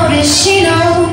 notice she knows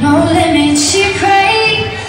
No limits she craves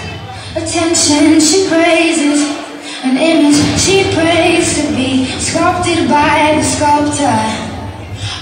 Attention she praises. An image she prays to be Sculpted by the sculptor.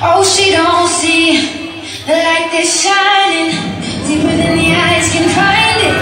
Oh, she don't see The light that's shining. Deeper than the eyes can find it.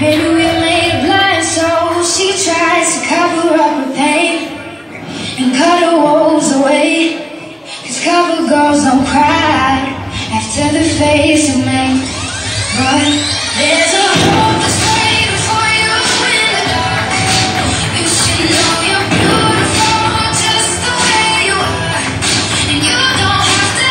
Maybe we're made blind So she tries to cover up her pain And cut her woes away. Cause cover girls don't cry face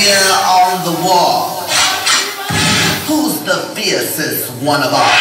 Mirror, on the wall. Who's the fiercest one of us?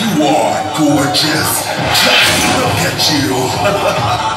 You are gorgeous. Just look at you.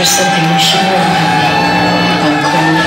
There's something you should know about me. I'm cold.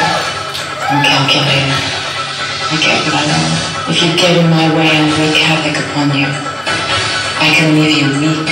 I'm calculating. I get what I want. If you get in my way, I'll wreak havoc upon you. I can leave you weak,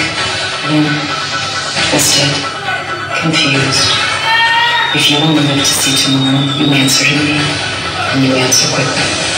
limp, twisted, confused. If you want to live to see tomorrow, you answer to me, and you answer quickly.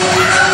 Yeah.